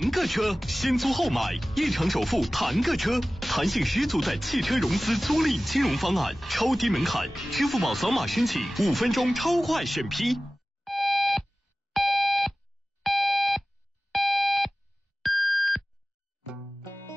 谈个车，先租后买，一场首付谈个车，弹性十足的汽车融资租赁金融方案，超低门槛，支付宝扫码申请，五分钟超快审批。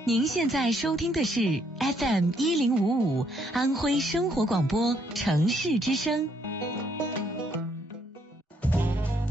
您现在收听的是 FM 一零五五安徽生活广播城市之声。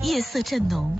夜色正浓，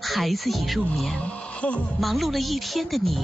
孩子已入眠，忙碌了一天的你，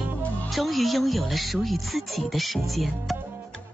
终于拥有了属于自己的时间。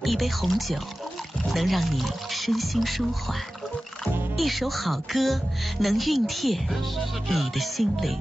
一杯红酒能让你身心舒缓，一首好歌能熨帖你的心灵。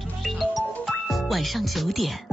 晚上九点，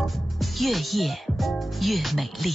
越夜越美丽。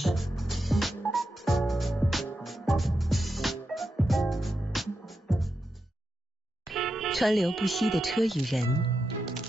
川流不息的车与人，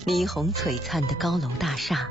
霓虹璀璨的高楼大厦，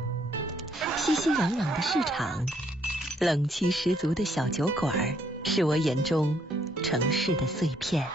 熙熙攘攘的市场，冷气十足的小酒馆，是我眼中城市的碎片。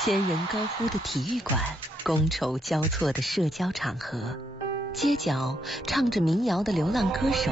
千人高呼的体育馆，觥筹交错的社交场合。街角唱着民谣的流浪歌手，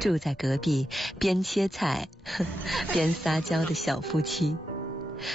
住在隔壁边切菜 边撒娇的小夫妻，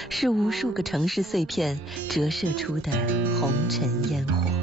是无数个城市碎片折射出的红尘烟火。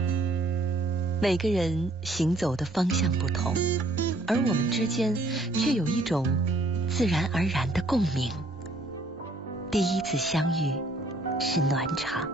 每个人行走的方向不同，而我们之间却有一种自然而然的共鸣。第一次相遇是暖场，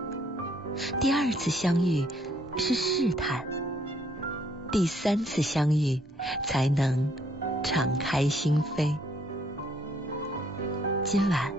第二次相遇是试探。第三次相遇，才能敞开心扉。今晚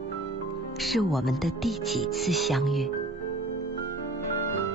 是我们的第几次相遇？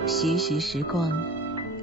徐徐时光，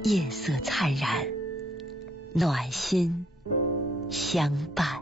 夜色灿然，暖心相伴。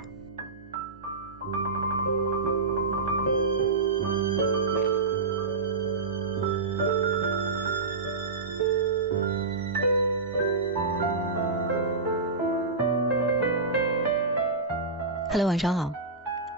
Hello，晚上好，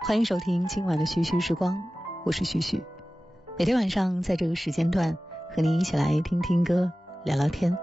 欢迎收听今晚的徐徐时光，我是徐徐。每天晚上在这个时间段和您一起来听听歌、聊聊天。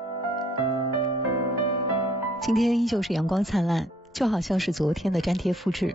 今天依旧是阳光灿烂，就好像是昨天的粘贴复制。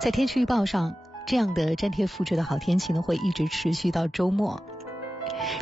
在天气预报上，这样的粘贴复制的好天气呢，会一直持续到周末。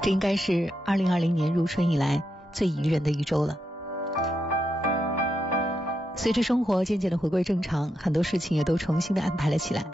这应该是二零二零年入春以来最宜人的一周了。随着生活渐渐的回归正常，很多事情也都重新的安排了起来。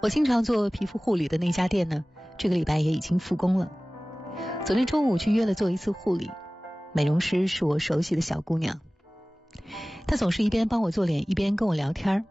我经常做皮肤护理的那家店呢，这个礼拜也已经复工了。昨天中午去约了做一次护理，美容师是我熟悉的小姑娘，她总是一边帮我做脸，一边跟我聊天。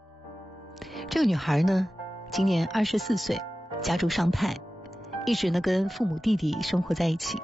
这个女孩呢，今年二十四岁，家住上派，一直呢跟父母弟弟生活在一起。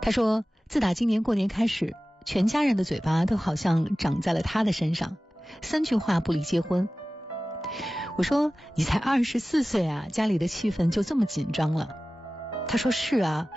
她说，自打今年过年开始。全家人的嘴巴都好像长在了他的身上，三句话不离结婚。我说你才二十四岁啊，家里的气氛就这么紧张了？他说是啊，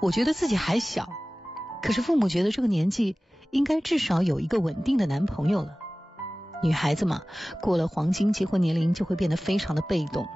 我觉得自己还小，可是父母觉得这个年纪应该至少有一个稳定的男朋友了。女孩子嘛，过了黄金结婚年龄就会变得非常的被动。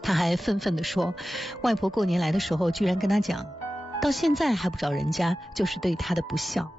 他还愤愤地说，外婆过年来的时候居然跟他讲。到现在还不找人家，就是对他的不孝。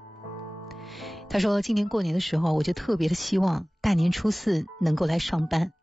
他说今年过年的时候，我就特别的希望大年初四能够来上班，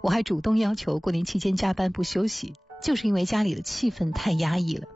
我还主动要求过年期间加班不休息，就是因为家里的气氛太压抑了。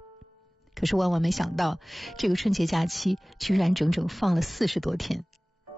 可是万万没想到，这个春节假期居然整整放了四十多天，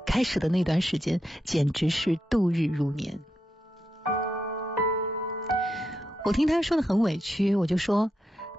开始的那段时间简直是度日如年。我听他说的很委屈，我就说。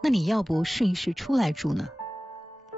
那你要不试一试出来住呢？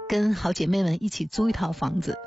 跟好姐妹们一起租一套房子，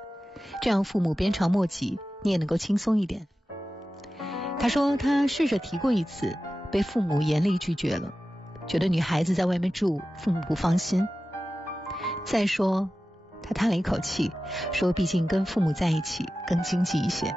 这样父母鞭长莫及，你也能够轻松一点。他说他试着提过一次，被父母严厉拒绝了，觉得女孩子在外面住，父母不放心。再说，他叹了一口气，说毕竟跟父母在一起更经济一些。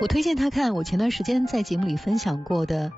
我推荐他看我前段时间在节目里分享过的。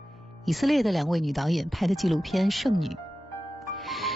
以色列的两位女导演拍的纪录片《剩女》，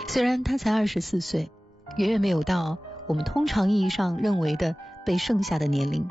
虽然她才二十四岁，远远没有到我们通常意义上认为的被剩下的年龄，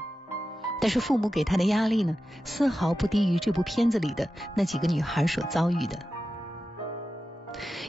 但是父母给她的压力呢，丝毫不低于这部片子里的那几个女孩所遭遇的。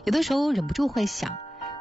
有的时候忍不住会想，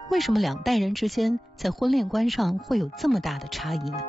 为什么两代人之间在婚恋观上会有这么大的差异呢？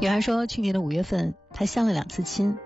女孩说，去年的五月份，她相了两次亲，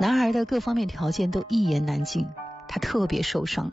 男孩的各方面条件都一言难尽，她特别受伤，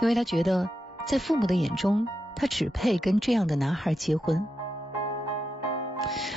因为她觉得在父母的眼中，她只配跟这样的男孩结婚，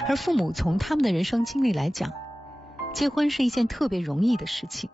而父母从他们的人生经历来讲，结婚是一件特别容易的事情。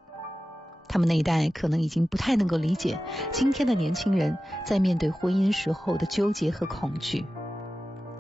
他们那一代可能已经不太能够理解今天的年轻人在面对婚姻时候的纠结和恐惧。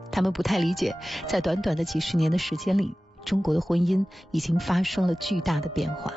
他们不太理解，在短短的几十年的时间里，中国的婚姻已经发生了巨大的变化。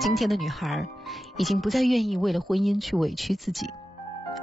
今天的女孩已经不再愿意为了婚姻去委屈自己，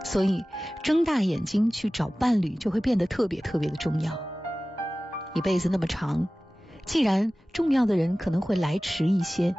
所以睁大眼睛去找伴侣就会变得特别特别的重要。一辈子那么长。既然重要的人可能会来迟一些，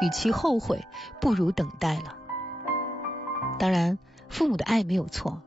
与其后悔，不如等待了。当然，父母的爱没有错。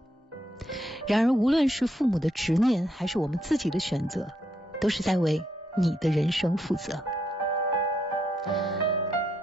然而，无论是父母的执念，还是我们自己的选择，都是在为你的人生负责。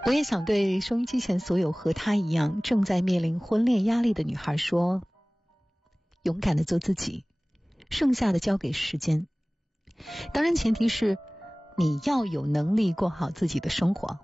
我也想对收音机前所有和他一样正在面临婚恋压力的女孩说：勇敢的做自己，剩下的交给时间。当然，前提是。你要有能力过好自己的生活，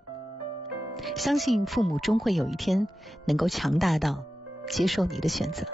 相信父母终会有一天能够强大到接受你的选择。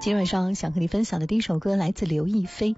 今天晚上想和你分享的第一首歌来自刘亦菲，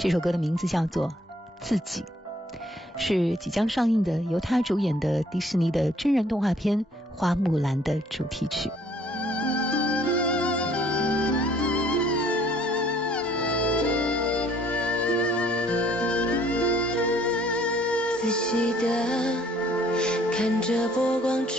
这首歌的名字叫做《自己》，是即将上映的由她主演的迪士尼的真人动画片《花木兰》的主题曲。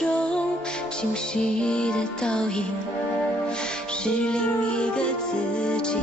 中清晰的倒影，是另一个自己，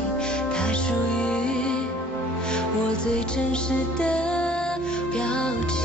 它属于我最真实的表情。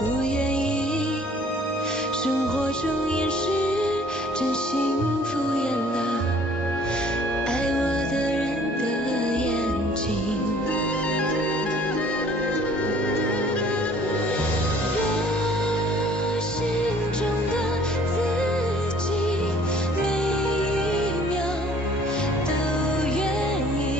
不愿意生活中掩饰真心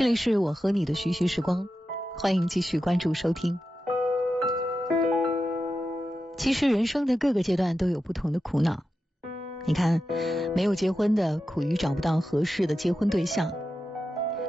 这里是我和你的徐徐时光，欢迎继续关注收听。其实人生的各个阶段都有不同的苦恼。你看，没有结婚的苦于找不到合适的结婚对象，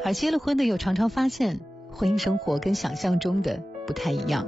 而结了婚的又常常发现婚姻生活跟想象中的不太一样。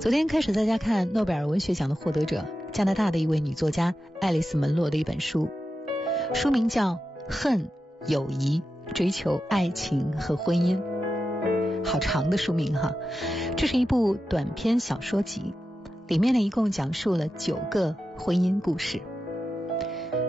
昨天开始在家看诺贝尔文学奖的获得者，加拿大的一位女作家爱丽丝·门罗的一本书，书名叫《恨、友谊、追求、爱情和婚姻》，好长的书名哈。这是一部短篇小说集，里面呢一共讲述了九个婚姻故事。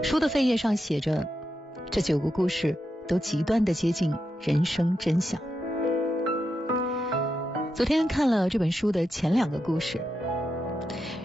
书的扉页上写着，这九个故事都极端的接近人生真相。昨天看了这本书的前两个故事，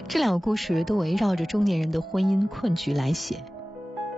这两个故事都围绕着中年人的婚姻困局来写。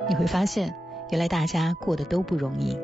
你会发现，原来大家过得都不容易。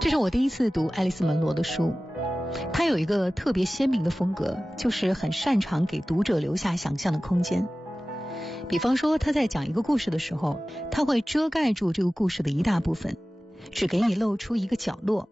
这是我第一次读爱丽丝·门罗的书，她有一个特别鲜明的风格，就是很擅长给读者留下想象的空间。比方说，她在讲一个故事的时候，她会遮盖住这个故事的一大部分，只给你露出一个角落。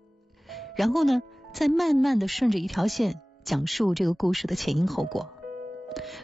然后呢，再慢慢的顺着一条线讲述这个故事的前因后果，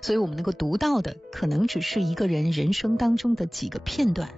所以我们能够读到的可能只是一个人人生当中的几个片段，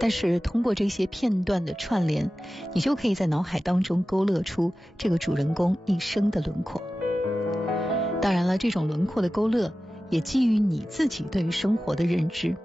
但是通过这些片段的串联，你就可以在脑海当中勾勒出这个主人公一生的轮廓。当然了，这种轮廓的勾勒也基于你自己对于生活的认知，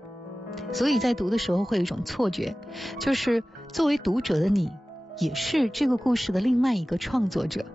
所以在读的时候会有一种错觉，就是作为读者的你。也是这个故事的另外一个创作者，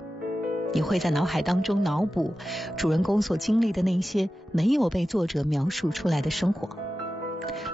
你会在脑海当中脑补主人公所经历的那些没有被作者描述出来的生活。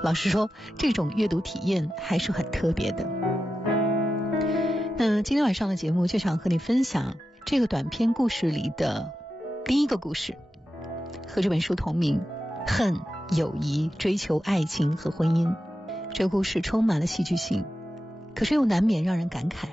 老实说，这种阅读体验还是很特别的。那今天晚上的节目就想和你分享这个短篇故事里的第一个故事，和这本书同名《恨、友谊、追求、爱情和婚姻》。这故事充满了戏剧性。可是又难免让人感慨，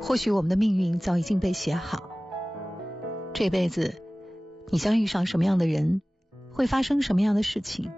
或许我们的命运早已经被写好。这辈子，你将遇上什么样的人，会发生什么样的事情，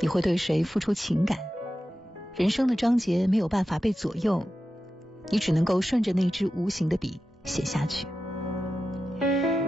你会对谁付出情感？人生的章节没有办法被左右，你只能够顺着那支无形的笔写下去。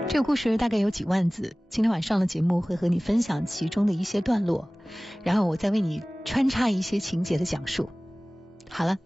这个故事大概有几万字，今天晚上的节目会和你分享其中的一些段落，然后我再为你穿插一些情节的讲述。好了，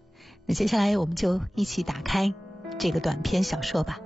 那接下来我们就一起打开这个短篇小说吧。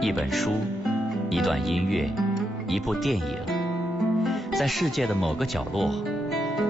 一本书，一段音乐，一部电影，在世界的某个角落，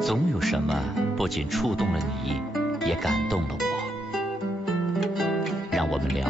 总有什么不仅触动了你，也感动了我。让我们聊，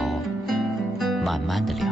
慢慢的聊，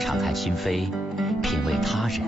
敞开心扉，品味他人，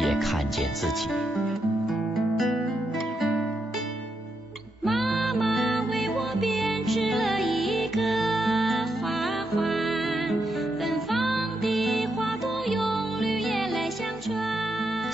也看见自己。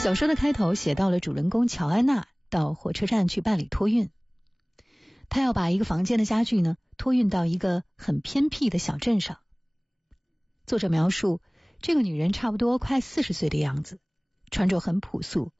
小说的开头写到了主人公乔安娜到火车站去办理托运，她要把一个房间的家具呢托运到一个很偏僻的小镇上。作者描述这个女人差不多快四十岁的样子，穿着很朴素，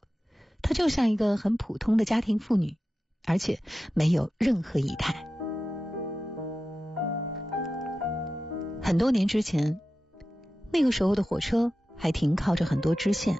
她就像一个很普通的家庭妇女，而且没有任何仪态。很多年之前，那个时候的火车还停靠着很多支线。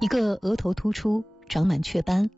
一个额头突出、长满雀斑、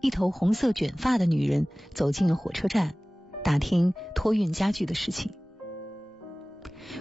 一头红色卷发的女人走进了火车站，打听托运家具的事情。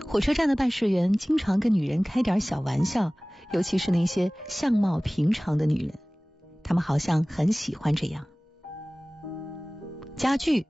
火车站的办事员经常跟女人开点小玩笑，尤其是那些相貌平常的女人，他们好像很喜欢这样。家具，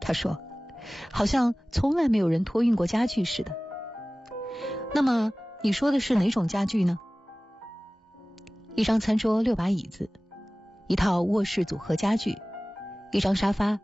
他说，好像从来没有人托运过家具似的。那么你说的是哪种家具呢？一张餐桌，六把椅子，一套卧室组合家具，一张沙发，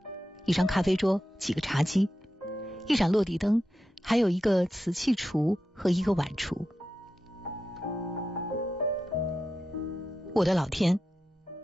一张咖啡桌，几个茶几，一盏落地灯，还有一个瓷器橱和一个碗橱。我的老天，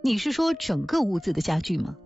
你是说整个屋子的家具吗？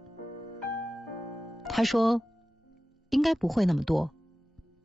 他说，应该不会那么多，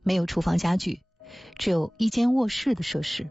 没有厨房家具，只有一间卧室的设施。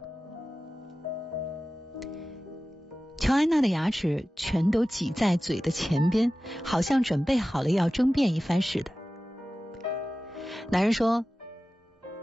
乔安安娜的牙齿全都挤在嘴的前边，好像准备好了要争辩一番似的。男人说：“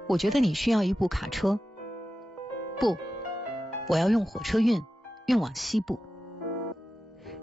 我觉得你需要一部卡车。”不，我要用火车运，运往西部。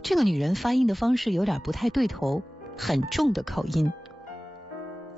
这个女人发音的方式有点不太对头，很重的口音。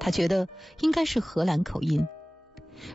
他觉得应该是荷兰口音，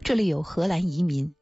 这里有荷兰移民，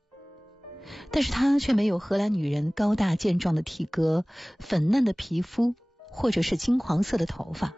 但是他却没有荷兰女人高大健壮的体格、粉嫩的皮肤，或者是金黄色的头发。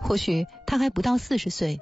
或许他还不到四十岁，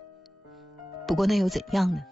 不过那又怎样呢？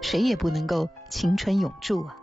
谁也不能够青春永驻啊！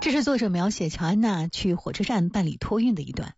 这是作者描写乔安娜去火车站办理托运的一段。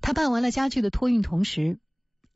她办完了家具的托运，同时。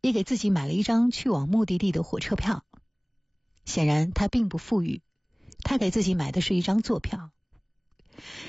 也给自己买了一张去往目的地的火车票。显然她并不富裕，他给自己买的是一张坐票。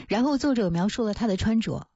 然后作者描述了他的穿着，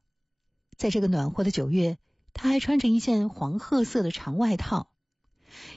在这个暖和的九月，他还穿着一件黄褐色的长外套，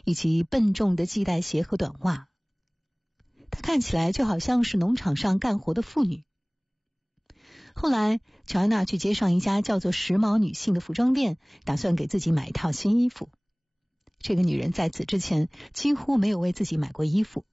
以及笨重的系带鞋和短袜。他看起来就好像是农场上干活的妇女。后来，乔安娜去街上一家叫做“时髦女性”的服装店，打算给自己买一套新衣服。这个女人在此之前几乎没有为自己买过衣服，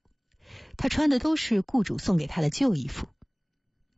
她穿的都是雇主送给她的旧衣服。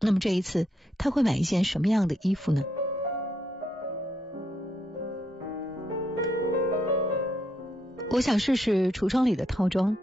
那么这一次，她会买一件什么样的衣服呢？我想试试橱窗里的套装。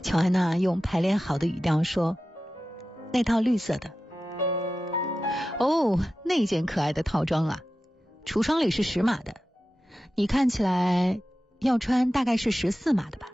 乔安娜用排练好的语调说：“那套绿色的。”哦，那件可爱的套装啊，橱窗里是十码的。你看起来。要穿大概是十四码的吧？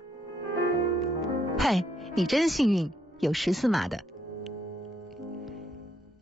嗨，你真幸运，有十四码的。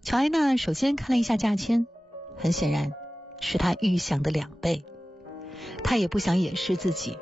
乔安娜首先看了一下价签，很显然是她预想的两倍。她也不想掩饰自己，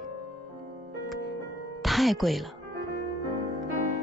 太贵了。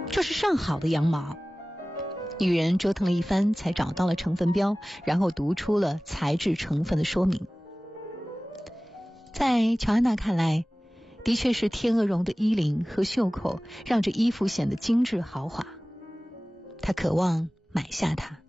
这是上好的羊毛。女人折腾了一番，才找到了成分标，然后读出了材质成分的说明。在乔安娜看来。的确是天鹅绒的衣领和袖口，让这衣服显得精致豪华。他渴望买下它，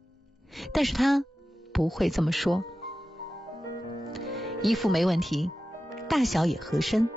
但是他不会这么说。衣服没问题，大小也合身，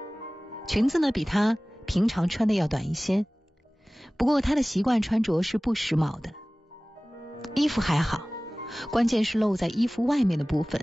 裙子呢比他平常穿的要短一些。不过他的习惯穿着是不时髦的。衣服还好，关键是露在衣服外面的部分，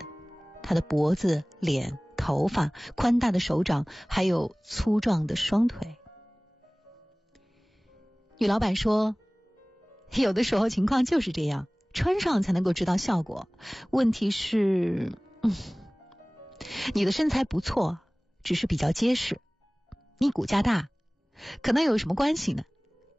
他的脖子、脸。头发、宽大的手掌，还有粗壮的双腿。女老板说：“有的时候情况就是这样，穿上才能够知道效果。问题是，嗯，你的身材不错，只是比较结实。你骨架大，可能有什么关系呢？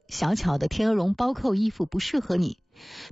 小巧的天鹅绒包扣衣服不适合你，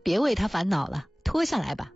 别为他烦恼了，脱下来吧。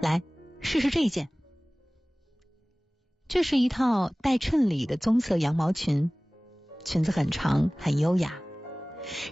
来，试试这件。”这是一套带衬里的棕色羊毛裙，裙子很长很优雅，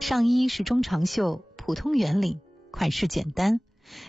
上衣是中长袖普通圆领，款式简单，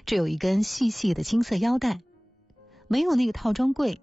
只有一根细细的金色腰带，没有那个套装贵，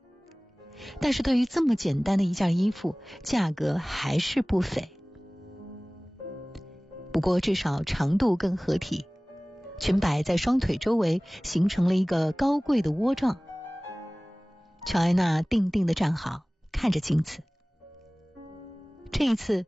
但是对于这么简单的一件衣服，价格还是不菲。不过至少长度更合体，裙摆在双腿周围形成了一个高贵的窝状。乔安娜定定的站好，看着镜子。这一次，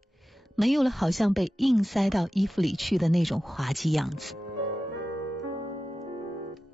没有了好像被硬塞到衣服里去的那种滑稽样子。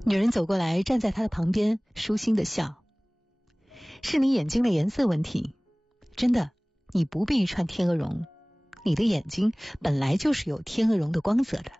女人走过来，站在他的旁边，舒心的笑：“是你眼睛的颜色问题，真的，你不必穿天鹅绒，你的眼睛本来就是有天鹅绒的光泽的。”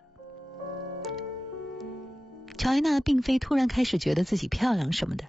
乔安娜并非突然开始觉得自己漂亮什么的。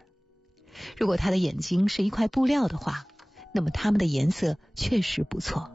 如果他的眼睛是一块布料的话，那么它们的颜色确实不错。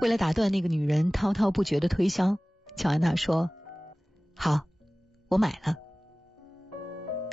为了打断那个女人滔滔不绝的推销，乔安娜说：“好，我买了。”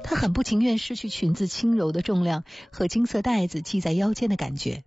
她很不情愿失去裙子轻柔的重量和金色带子系在腰间的感觉。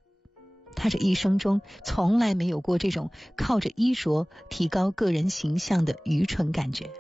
她这一生中从来没有过这种靠着衣着提高个人形象的愚蠢感觉。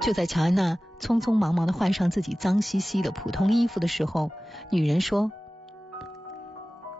就在乔安娜匆匆忙忙的换上自己脏兮兮的普通衣服的时候，女人说：“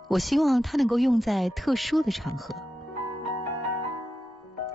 我希望它能够用在特殊的场合。”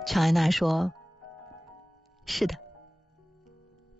乔安娜说：“是的，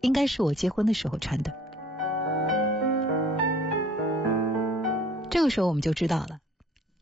应该是我结婚的时候穿的。这个时候我们就知道了，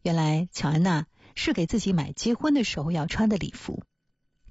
原来乔安娜是给自己买结婚的时候要穿的礼服。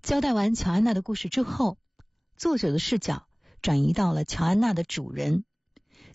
交代完乔安娜的故事之后，作者的视角转移到了乔安娜的主人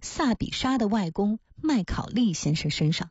萨比莎的外公麦考利先生身上。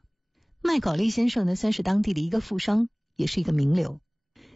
麦考利先生呢，算是当地的一个富商，也是一个名流。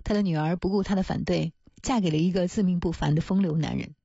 他的女儿不顾他的反对。嫁给了一个自命不凡的风流男人。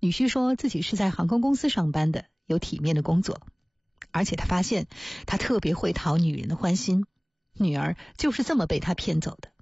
女婿说自己是在航空公司上班的，有体面的工作，而且他发现他特别会讨女人的欢心。女儿就是这么被他骗走的。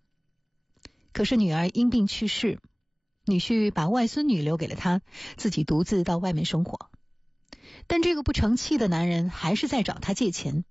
可是女儿因病去世，女婿把外孙女留给了他，自己独自到外面生活。但这个不成器的男人还是在找他借钱。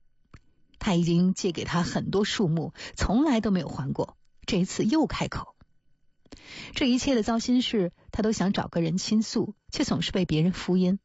他已经借给他很多数目，从来都没有还过。这一次又开口。这一切的糟心事，他都想找个人倾诉，却总是被别人敷衍。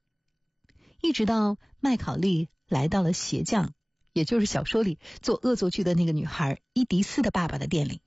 一直到麦考利来到了鞋匠，也就是小说里做恶作剧的那个女孩伊迪丝的爸爸的店里，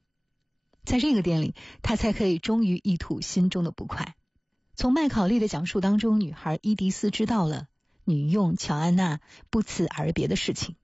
在这个店里，他才可以终于一吐心中的不快。从麦考利的讲述当中，女孩伊迪丝知道了女佣乔安娜不辞而别的事情，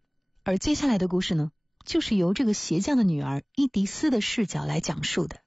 而接下来的故事呢，就是由这个鞋匠的女儿伊迪丝的视角来讲述的。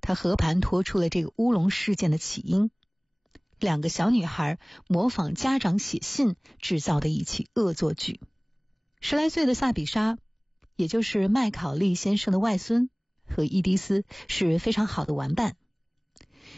他和盘托出了这个乌龙事件的起因，两个小女孩模仿家长写信制造的一起恶作剧。十来岁的萨比莎，也就是麦考利先生的外孙，和伊迪丝是非常好的玩伴。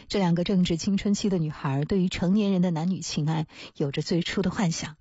这两个正值青春期的女孩，对于成年人的男女情爱有着最初的幻想。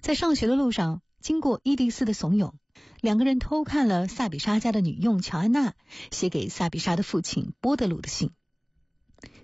在上学的路上，经过伊迪丝的怂恿。两个人偷看了萨比莎家的女佣乔安娜写给萨比莎的父亲波德鲁的信。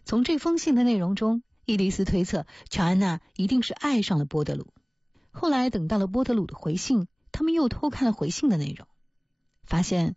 从这封信的内容中，伊迪丝推测乔安娜一定是爱上了波德鲁。后来等到了波德鲁的回信，他们又偷看了回信的内容，发现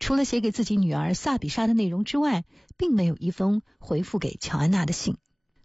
除了写给自己女儿萨比莎的内容之外，并没有一封回复给乔安娜的信。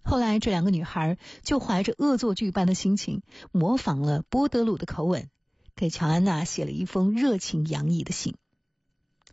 后来，这两个女孩就怀着恶作剧般的心情，模仿了波德鲁的口吻。给乔安娜写了一封热情洋溢的信，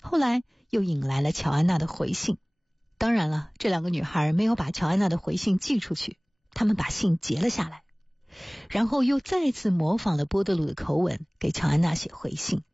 后来又引来了乔安娜的回信。当然了，这两个女孩没有把乔安娜的回信寄出去，她们把信截了下来，然后又再次模仿了波德鲁的口吻给乔安娜写回信。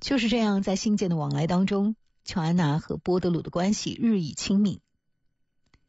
就是这样，在信件的往来当中，乔安娜和波德鲁的关系日益亲密。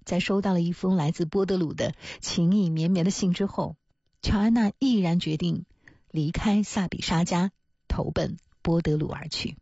在收到了一封来自波德鲁的情意绵绵的信之后，乔安娜毅然决定。离开萨比沙家，投奔波德鲁而去。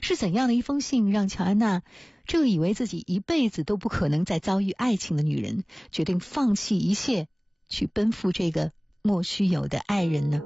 是怎样的一封信，让乔安娜这个以为自己一辈子都不可能再遭遇爱情的女人，决定放弃一切，去奔赴这个莫须有的爱人呢？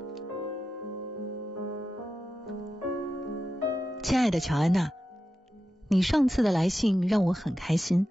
亲爱的乔安娜，你上次的来信让我很开心，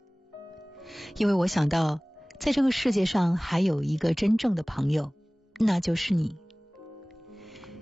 因为我想到，在这个世界上还有一个真正的朋友，那就是你。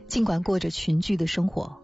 尽管过着群居的生活，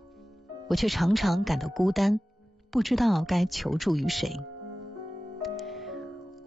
我却常常感到孤单，不知道该求助于谁。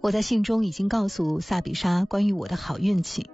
我在信中已经告诉萨比莎关于我的好运气，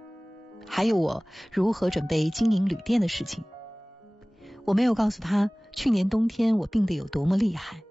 还有我如何准备经营旅店的事情。我没有告诉他去年冬天我病得有多么厉害，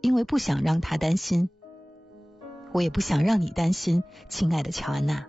因为不想让他担心。我也不想让你担心，亲爱的乔安娜。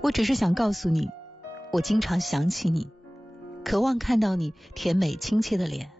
我只是想告诉你，我经常想起你。渴望看到你甜美亲切的脸。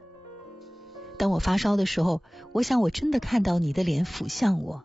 当我发烧的时候，我想我真的看到你的脸俯向我，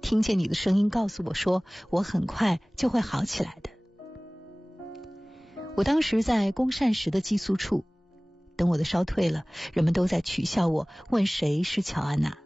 听见你的声音告诉我说，我很快就会好起来的。我当时在公膳食的寄宿处，等我的烧退了，人们都在取笑我，问谁是乔安娜。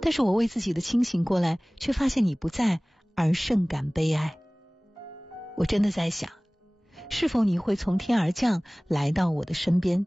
但是我为自己的清醒过来，却发现你不在，而甚感悲哀。我真的在想。是否你会从天而降来到我的身边？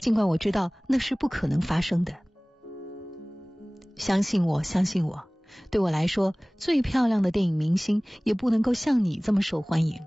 尽管我知道那是不可能发生的。相信我，相信我。对我来说，最漂亮的电影明星也不能够像你这么受欢迎。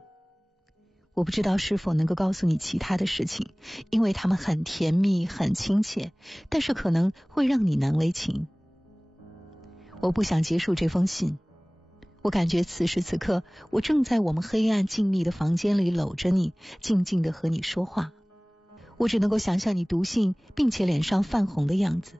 我不知道是否能够告诉你其他的事情，因为他们很甜蜜、很亲切，但是可能会让你难为情。我不想结束这封信。我感觉此时此刻，我正在我们黑暗静谧的房间里搂着你，静静的和你说话。我只能够想象你读信并且脸上泛红的样子，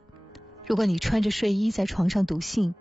如果你穿着睡衣在床上读信，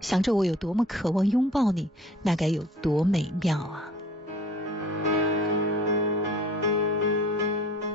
想着我有多么渴望拥抱你，那该有多美妙啊！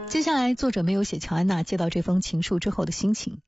接下来，作者没有写乔安娜接到这封情书之后的心情，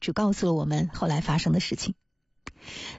只告诉了我们后来发生的事情。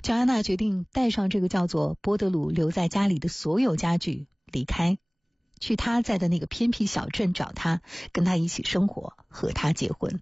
乔安娜决定带上这个叫做波德鲁留在家里的所有家具离开，去他在的那个偏僻小镇找他，跟他一起生活，和他结婚。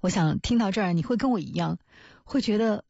我想听到这儿，你会跟我一样，会觉得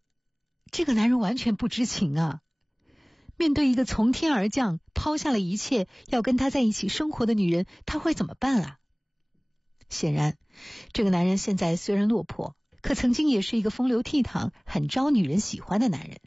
这个男人完全不知情啊！面对一个从天而降、抛下了一切要跟他在一起生活的女人，他会怎么办啊？显然，这个男人现在虽然落魄，可曾经也是一个风流倜傥、很招女人喜欢的男人。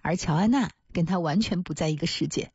而乔安娜跟他完全不在一个世界。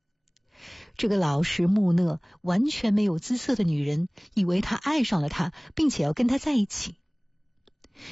这个老实木讷、完全没有姿色的女人，以为他爱上了她，并且要跟他在一起。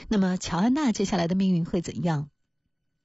那么，乔安娜接下来的命运会怎样？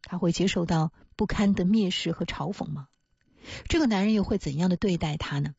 她会接受到不堪的蔑视和嘲讽吗？这个男人又会怎样的对待她呢？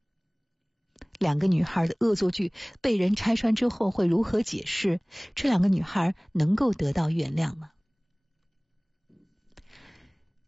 两个女孩的恶作剧被人拆穿之后会如何解释？这两个女孩能够得到原谅吗？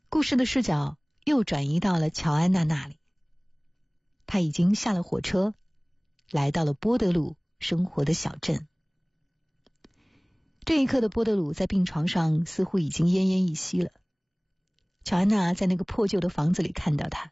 故事的视角又转移到了乔安娜那里，她已经下了火车，来到了波德鲁生活的小镇。这一刻的波德鲁在病床上似乎已经奄奄一息了。乔安娜在那个破旧的房子里看到他，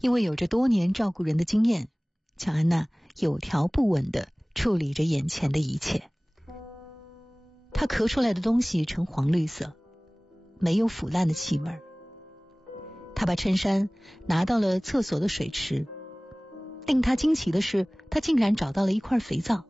因为有着多年照顾人的经验，乔安娜有条不紊的处理着眼前的一切。她咳出来的东西呈黄绿色，没有腐烂的气味。他把衬衫拿到了厕所的水池，令他惊奇的是，他竟然找到了一块肥皂。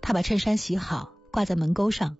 他把衬衫洗好。挂在门钩上，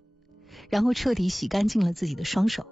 然后彻底洗干净了自己的双手。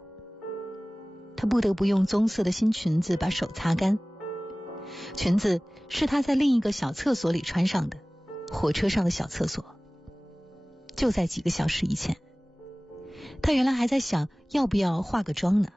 他不得不用棕色的新裙子把手擦干。裙子是他在另一个小厕所里穿上的，火车上的小厕所。就在几个小时以前，他原来还在想要不要化个妆呢。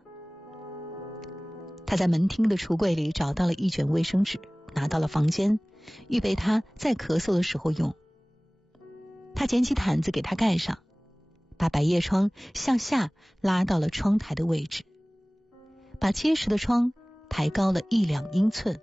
他在门厅的橱柜里找到了一卷卫生纸，拿到了房间，预备他在咳嗽的时候用。他捡起毯子给他盖上，把百叶窗向下拉到了窗台的位置，把结实的窗抬高了一两英寸，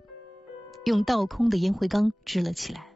用倒空的烟灰缸支了起来。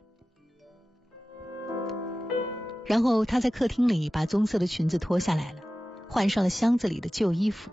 然后他在客厅里把棕色的裙子脱下来了，换上了箱子里的旧衣服。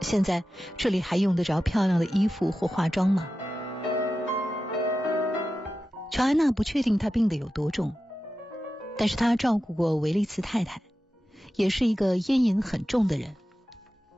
现在这里还用得着漂亮的衣服或化妆吗？乔安娜不确定他病得有多重。但是他照顾过维利茨太太，也是一个烟瘾很重的人。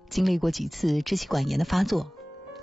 经历过几次支气管炎的发作，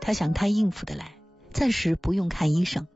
他想他应付得来，暂时不用看医生。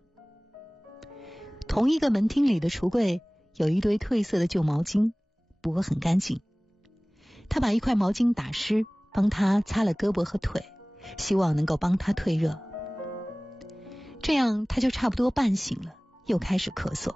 同一个门厅里的橱柜有一堆褪色的旧毛巾，不过很干净。他把一块毛巾打湿，帮他擦了胳膊和腿，希望能够帮他退热。这样他就差不多半醒了，又开始咳嗽。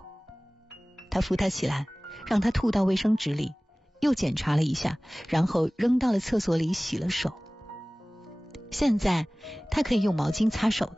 他扶他起来，让他吐到卫生纸里，又检查了一下，然后扔到了厕所里洗了手。现在他可以用毛巾擦手了。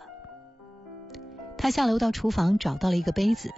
他下楼到厨房，找到了一个杯子，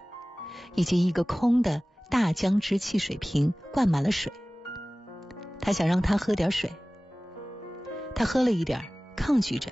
以及一个空的大姜汁汽水瓶，灌满了水。他想让他喝点水。他喝了一点，抗拒着。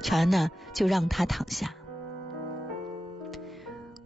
乔安娜就让他躺下。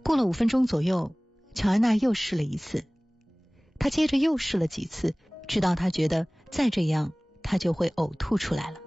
过了五分钟左右。乔安娜又试了一次，她接着又试了几次，直到她觉得再这样，她就会呕吐出来了。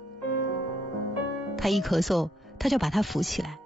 她一咳嗽，他就把她扶起来，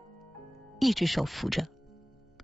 一只手扶着，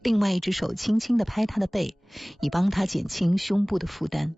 另外一只手轻轻的拍他的背，以帮他减轻胸部的负担。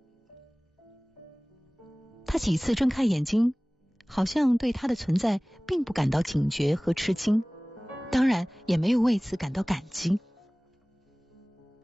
他几次睁开眼睛，好像对他的存在并不感到警觉和吃惊，当然也没有为此感到感激。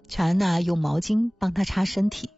乔安娜用毛巾帮他擦身体，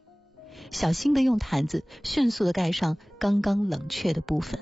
小心的用毯子迅速的盖上刚刚冷却的部分。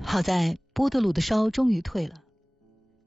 好在波德鲁的烧终于退了，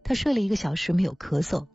他睡了一个小时没有咳嗽，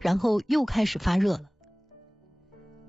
然后又开始发热了。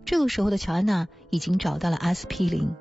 这个时候的乔安娜已经找到了阿司匹林，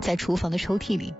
在厨房的抽屉里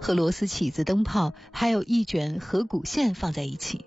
和螺丝起子、灯泡还有一卷合谷线放在一起。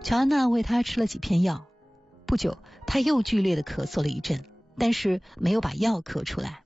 乔安娜为他吃了几片药，不久他又剧烈的咳嗽了一阵，但是没有把药咳出来。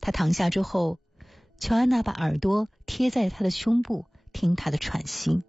他躺下之后，乔安娜把耳朵贴在他的胸部，听他的喘息。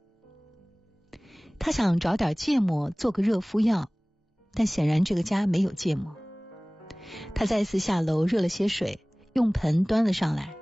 他想找点芥末做个热敷药，但显然这个家没有芥末。他再次下楼热了些水，用盆端了上来。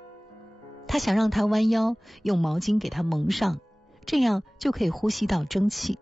他想让他弯腰，用毛巾给他蒙上，这样就可以呼吸到蒸汽。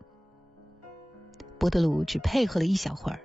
波德鲁只配合了一小会儿，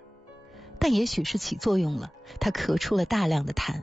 但也许是起作用了，他咳出了大量的痰。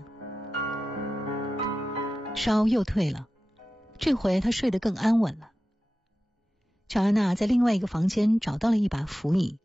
烧又退了，这回他睡得更安稳了。乔安娜在另外一个房间找到了一把扶椅，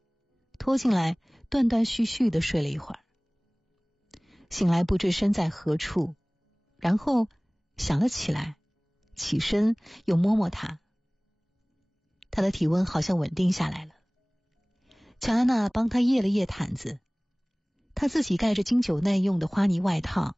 拖进来，断断续续的睡了一会儿。醒来不知身在何处，然后想了起来，起身又摸摸他，他的体温好像稳定下来了。乔安娜帮他掖了掖毯子，他自己盖着经久耐用的花呢外套。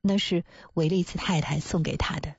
那是维利茨太太送给他的。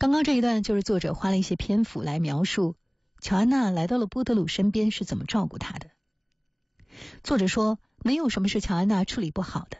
刚刚这一段就是作者花了一些篇幅来描述乔安娜来到了波德鲁身边是怎么照顾他的。作者说，没有什么是乔安娜处理不好的。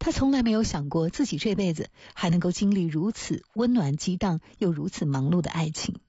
她从来没有想过自己这辈子还能够经历如此温暖激荡又如此忙碌的爱情。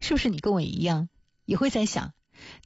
是不是你跟我一样，也会在想，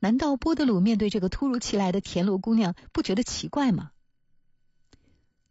难道波德鲁面对这个突如其来的田螺姑娘不觉得奇怪吗？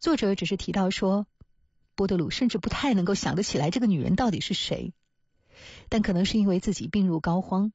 作者只是提到说，波德鲁甚至不太能够想得起来这个女人到底是谁，但可能是因为自己病入膏肓，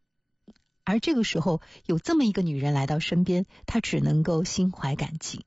而这个时候有这么一个女人来到身边，他只能够心怀感激。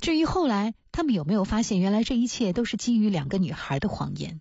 至于后来他们有没有发现，原来这一切都是基于两个女孩的谎言，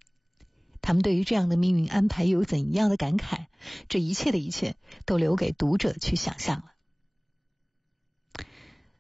他们对于这样的命运安排又有怎样的感慨？这一切的一切都留给读者去想象了。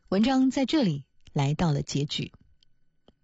文章在这里。来到了结局，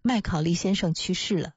麦考利先生去世了，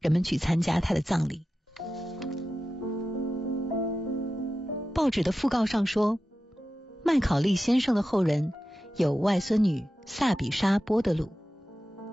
人们去参加他的葬礼。报纸的讣告上说，麦考利先生的后人有外孙女萨比莎·波德鲁、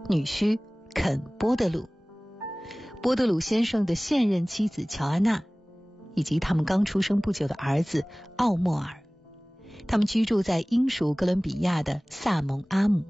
女婿肯·波德鲁、波德鲁先生的现任妻子乔安娜，以及他们刚出生不久的儿子奥莫尔。他们居住在英属哥伦比亚的萨蒙阿姆。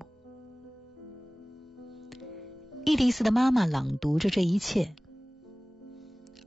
伊迪丝的妈妈朗读着这一切，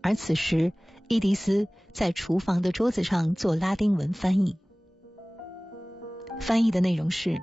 而此时伊迪丝在厨房的桌子上做拉丁文翻译。翻译的内容是：“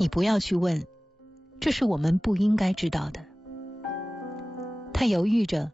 你不要去问，这是我们不应该知道的。”他犹豫着，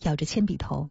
咬着铅笔头，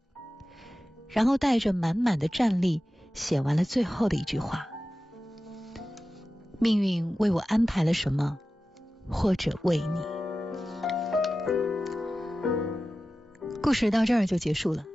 然后带着满满的战栗写完了最后的一句话：“命运为我安排了什么，或者为你。”故事到这儿就结束了，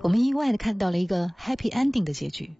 我们意外的看到了一个 happy ending 的结局，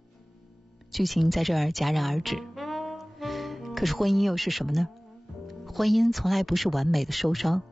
剧情在这儿戛然而止。可是婚姻又是什么呢？婚姻从来不是完美的收梢，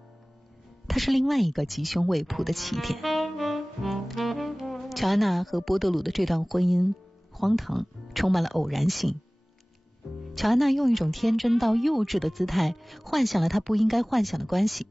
它是另外一个吉凶未卜的起点。乔安娜和波德鲁的这段婚姻荒唐，充满了偶然性。乔安娜用一种天真到幼稚的姿态，幻想了她不应该幻想的关系。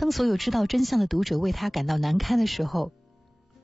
当所有知道真相的读者为他感到难堪的时候，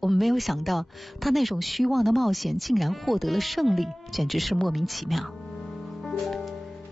我们没有想到他那种虚妄的冒险竟然获得了胜利，简直是莫名其妙。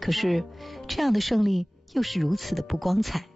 可是这样的胜利又是如此的不光彩，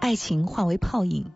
爱情化为泡影，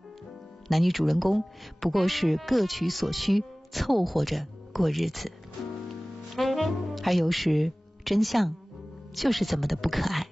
男女主人公不过是各取所需，凑合着过日子，而有时真相就是这么的不可爱。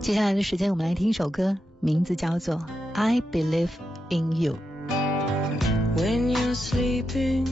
接下来的时间，我们来听一首歌，名字叫做《I Believe in You》。When you're sleeping,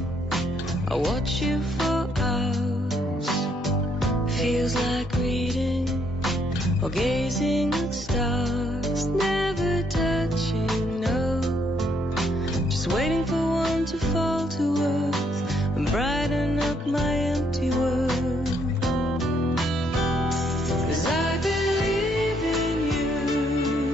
I watch you for hours. Feels like reading or gazing at stars. Never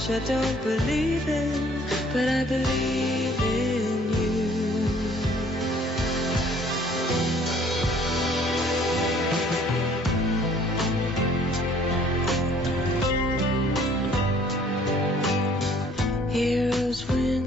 much I don't believe in, but I believe in you. Heroes win,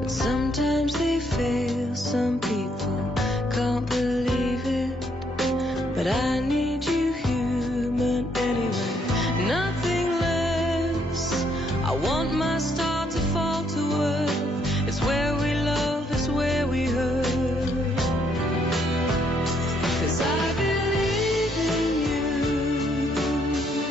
but sometimes they fail. Some people can't believe it, but I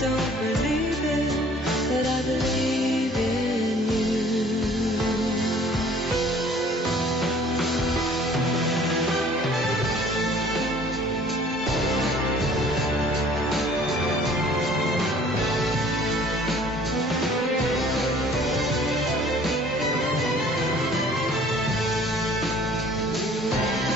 don't believe in, but I believe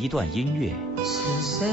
一段音乐，是谁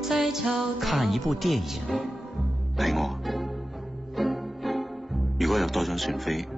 在敲看一部电影，係我。如果有多張船飛，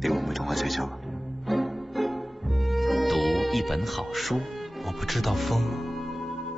你會唔會同我一齊走？读一本好书，我不知道风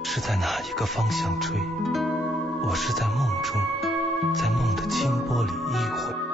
是在哪一个方向吹，我是在梦中，在梦的清波里依会。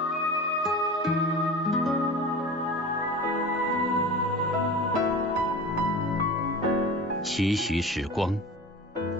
徐徐时光，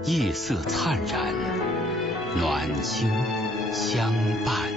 夜色灿然，暖心相伴。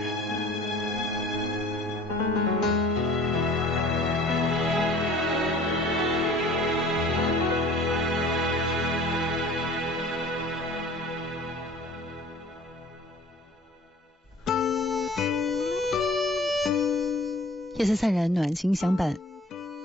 夜色灿然，暖心相伴。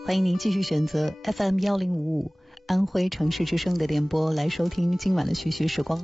欢迎您继续选择 FM 幺零五五安徽城市之声的电波来收听今晚的徐徐时光。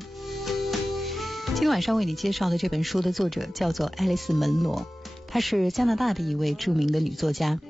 今天晚上为你介绍的这本书的作者叫做爱丽丝·门罗，她是加拿大的一位著名的女作家。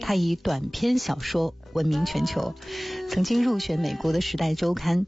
她以短篇小说闻名全球，曾经入选美国的《时代周刊》。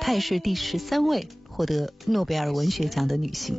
她也是第十三位获得诺贝尔文学奖的女性。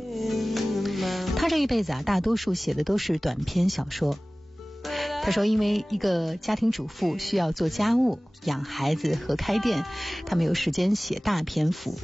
她这一辈子啊，大多数写的都是短篇小说。他说，因为一个家庭主妇需要做家务、养孩子和开店，她没有时间写大篇幅。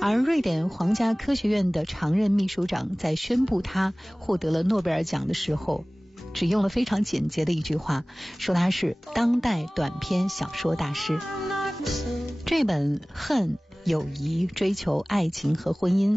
而瑞典皇家科学院的常任秘书长在宣布他获得了诺贝尔奖的时候，只用了非常简洁的一句话，说他是当代短篇小说大师。这本《恨、友谊、追求、爱情和婚姻》，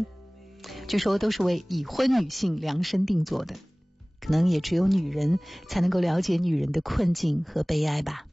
据说都是为已婚女性量身定做的。可能也只有女人才能够了解女人的困境和悲哀吧。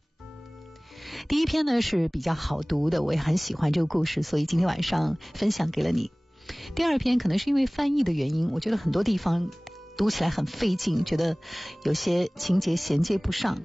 第一篇呢是比较好读的，我也很喜欢这个故事，所以今天晚上分享给了你。第二篇可能是因为翻译的原因，我觉得很多地方读起来很费劲，觉得有些情节衔接不上。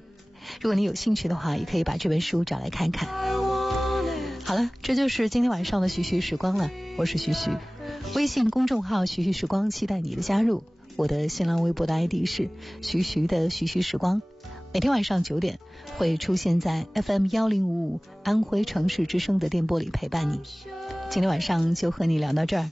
如果你有兴趣的话，也可以把这本书找来看看。好了，这就是今天晚上的徐徐时光了。我是徐徐，微信公众号徐徐时光，期待你的加入。我的新浪微博的 ID 是徐徐的徐徐时光，每天晚上九点会出现在 FM 幺零五五安徽城市之声的电波里陪伴你。今天晚上就和你聊到这儿，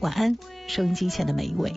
晚安，收音机前的每一位。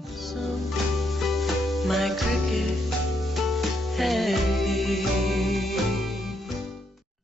My cricket, hey.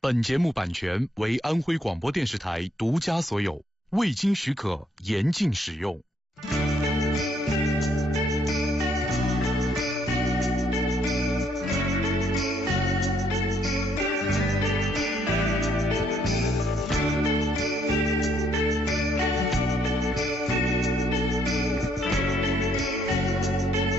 本节目版权为安徽广播电视台独家所有，未经许可严禁使用。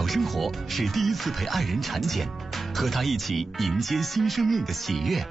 好生活是第一次陪爱人产检，和他一起迎接新生命的喜悦。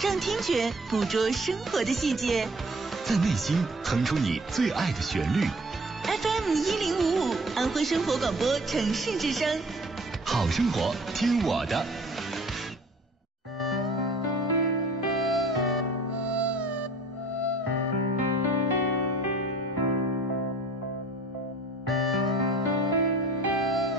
让听觉捕捉生活的细节，在内心哼出你最爱的旋律。FM 一零五五，安徽生活广播城市之声。好生活，听我的。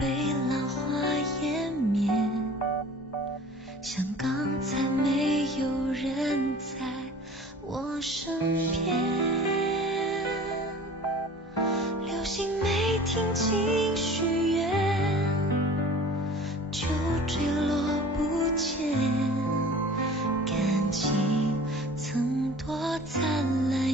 baby.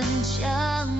很强。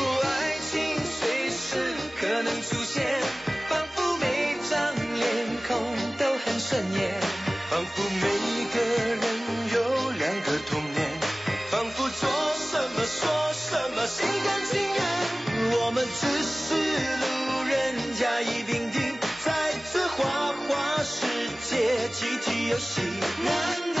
一点点再次花花世界集体游戏难得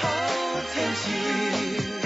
好天气。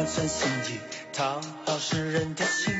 换算心意，讨好世人的心。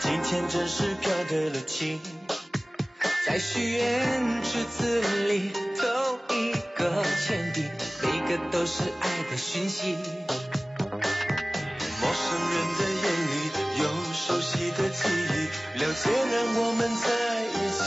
今天真是飘对了情，在许愿池子里投一个钱币，每个都是爱的讯息。陌生人的眼里有熟悉的记忆，了解让我们在一起。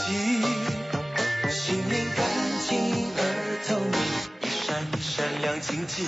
心灵干净而透明，一闪一闪亮晶晶。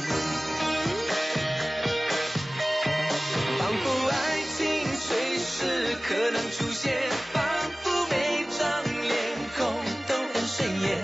仿佛每张脸孔都很顺眼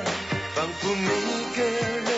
仿佛每个人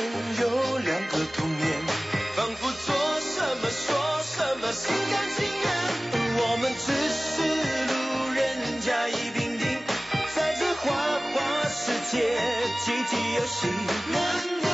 有两个童年仿佛做什么说什么心甘情愿我们只是路人甲乙丙丁在这花花世界集体游戏难得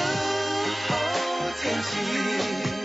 好天气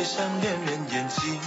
街上恋人眼睛，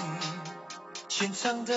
寻常的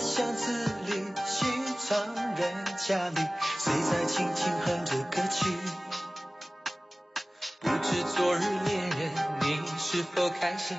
巷子里，寻常人家里，谁在轻轻哼着歌曲？不知昨日恋人你是否开心？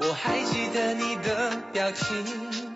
我还记得你的表情，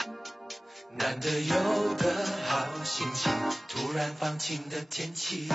难得有的好心情，突然放晴的天气。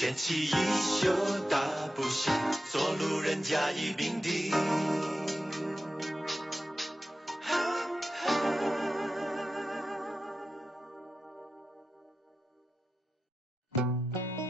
卷起衣袖大步行，做路人甲乙丙丁。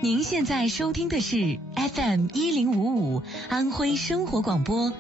您现在收听的是 FM 一零五五安徽生活广播。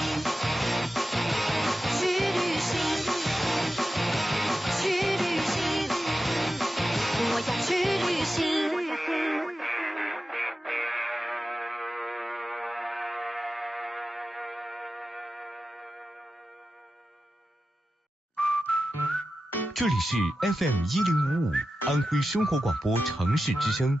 这里是 FM 一零五五安徽生活广播城市之声。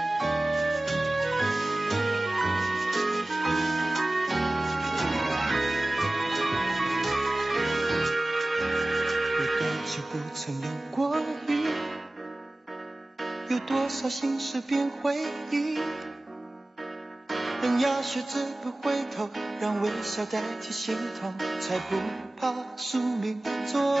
笑代替心痛，才不怕宿命作弄。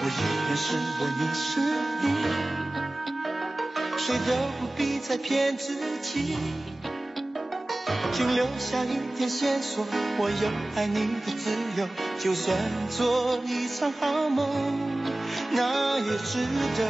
我依然是我，你是你，谁都不必再骗自己，请留下一点线索，我有爱你的自由。就算做一场好梦，那也值得。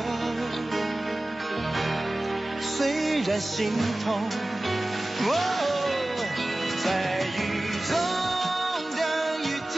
虽然心痛。在雨中等雨停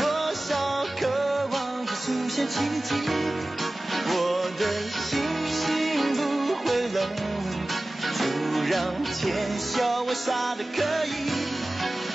多少渴望又出现奇迹我的心不会冷就让天笑我傻得可以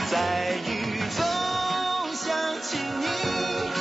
在雨中想起你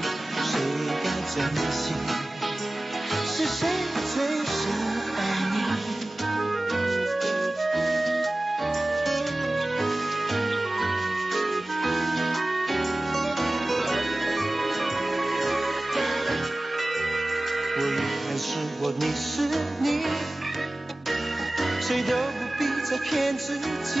都不必再骗自己，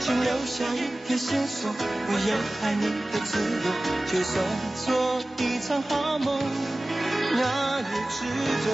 请留下一条线索。我要爱你的自由，就算做一场好梦，那也值得。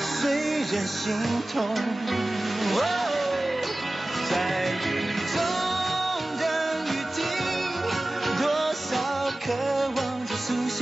虽然心痛，在雨中等雨停，多少渴望在苏醒。